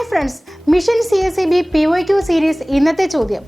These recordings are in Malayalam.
Hi friends mission C S C B P O Q series ഇന്നത്തെ ചോദ്യം.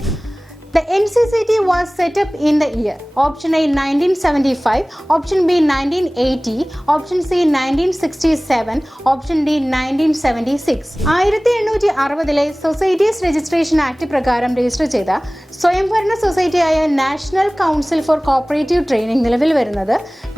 The N C C T was set up in the year option A nineteen seventy five option B nineteen eighty option C nineteen sixty seven option D nineteen seventy six ആയിരത്തി എണ്ണൂറ്റി അറുപതിലെ സൊസൈറ്റീസ് രജിസ്ട്രേഷൻ ആക്ട് പ്രകാരം രജിസ്റ്റർ ചെയ്ത സ്വയംഭരണ സൊസൈറ്റിയായ national council for cooperative training നിലവിൽ വരുന്നത്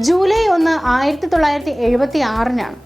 ജൂലൈ ഒന്ന് ആയിരത്തി തൊള്ളായിരത്തി എഴുപത്തി ആറിനാണ്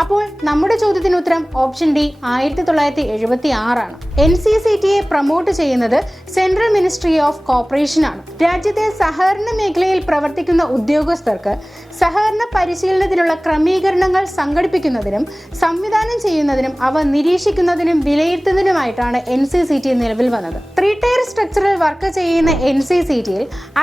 അപ്പോൾ നമ്മുടെ ചോദ്യത്തിന് ഉത്തരം ഓപ്ഷൻ ഡി ആയിരത്തി തൊള്ളായിരത്തി എഴുപത്തി ആറാണ് എൻ സി സി ടിയെ പ്രൊമോട്ട് ചെയ്യുന്നത് സെൻട്രൽ മിനിസ്ട്രി ഓഫ് കോർപ്പറേഷൻ ആണ്. രാജ്യത്തെ സഹകരണ മേഖലയിൽ പ്രവർത്തിക്കുന്ന ഉദ്യോഗസ്ഥർക്ക് സഹകരണ പരിശീലനത്തിനുള്ള ക്രമീകരണങ്ങൾ സംഘടിപ്പിക്കുന്നതിനും സംവിധാനം ചെയ്യുന്നതിനും അവ നിരീക്ഷിക്കുന്നതിനും വിലയിരുത്തുന്നതിനുമായിട്ടാണ് എൻ സി സി ടി നിലവിൽ വന്നത്. ത്രീ ടയർ സ്ട്രക്ചറിൽ വർക്ക് ചെയ്യുന്ന എൻ സി സി ടിയിൽ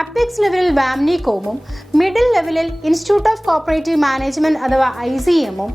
അപ്പിക്സ് ലെവലിൽ വാംനികോമും മിഡിൽ ലെവലിൽ ഇൻസ്റ്റിറ്റ്യൂട്ട് ഓഫ് കോപ്പറേറ്റീവ് മാനേജ്മെന്റ് അഥവാ ഐ സി എമ്മും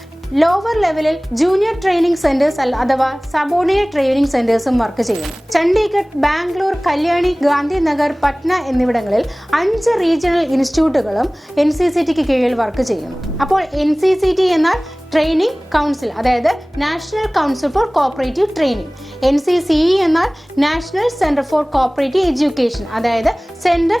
ലോവർ ലെവലിൽ ജൂനിയർ ട്രെയിനിങ് സെന്റേഴ്സ് അഥവാ സബോർഡിനേറ്റ് ട്രെയിനിങ് സെന്റേഴ്സും വർക്ക് ചെയ്യുന്നു. ചണ്ഡീഗഡ് ബാംഗ്ലൂർ കല്യാണി ഗാന്ധിനഗർ പട്ന എന്നിവിടങ്ങളിൽ അഞ്ച് റീജിയണൽ ഇൻസ്റ്റിറ്റ്യൂട്ടുകളും എൻ സി സി ടിക്ക് കീഴിൽ വർക്ക് ചെയ്യുന്നു. അപ്പോൾ എൻ സി സി ടി എന്നാൽ ട്രെയിനിങ് കൗൺസിൽ അതായത് national council for cooperative training. N C C E എന്നാൽ national centre for cooperative education അതായത് സെന്റർ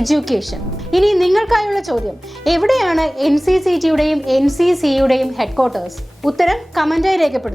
എഡ്യൂക്കേഷൻ. ഇനി നിങ്ങൾക്കായുള്ള ചോദ്യം. എവിടെയാണ് എൻ സി സി ടിയുടെയും എൻ സി സിയുടെയും ഹെഡ്ക്വാർട്ടേഴ്സ് ഉത്തരം കമന്റായി രേഖപ്പെടുത്തുക.